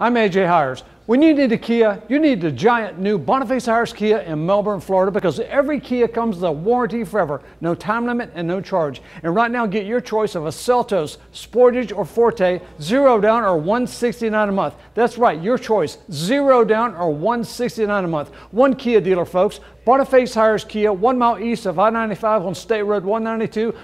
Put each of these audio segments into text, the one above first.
I'm AJ Hiers. When you need a Kia, you need the giant new Boniface Hiers Kia in Melbourne, Florida because every Kia comes with a warranty forever, no time limit and no charge. And right now get your choice of a Seltos, Sportage or Forte, zero down or 169 a month. That's right, your choice, zero down or 169 a month. One Kia dealer folks, Boniface Hiers Kia, one mile east of I-95 on State Road 192,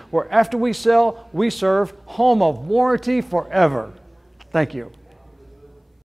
where after we sell, we serve, home of warranty forever. Thank you.